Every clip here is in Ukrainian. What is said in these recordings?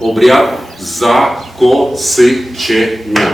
обряд закосичення.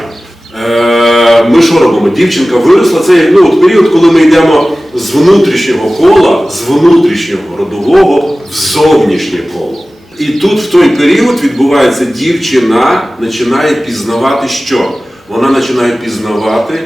Е, ми що робимо? Дівчинка виросла. Це ну, от період, коли ми йдемо з внутрішнього кола, з внутрішнього родового в зовнішнє коло. І тут в той період відбувається дівчина починає пізнавати що? Вона починає пізнавати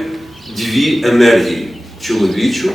дві енергії: чоловічу,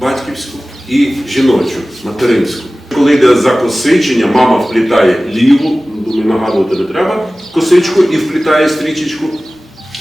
батьківську і жіночу, материнську. Коли йде закосичення, мама вплітає ліву, думаю, нагадувати не треба, косичку і вплітає стрічечку,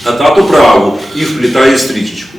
а тато праву і вплітає стрічечку.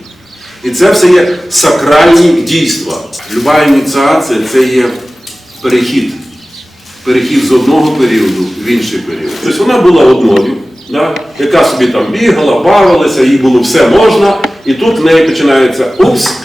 І це все є сакральні дійства. Люба ініціація це є перехід. Перехід з одного періоду в інший період. Тобто вона була одною, да, яка собі там бігала, бавилася, їй було все можна, і тут в неї починається упс,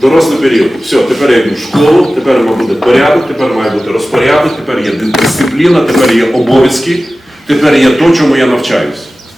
дорослий період. Все, тепер я йду в школу, тепер має бути порядок, тепер має бути розпорядок, тепер є дисципліна, тепер є обов'язки, тепер є то, чому я навчаюся.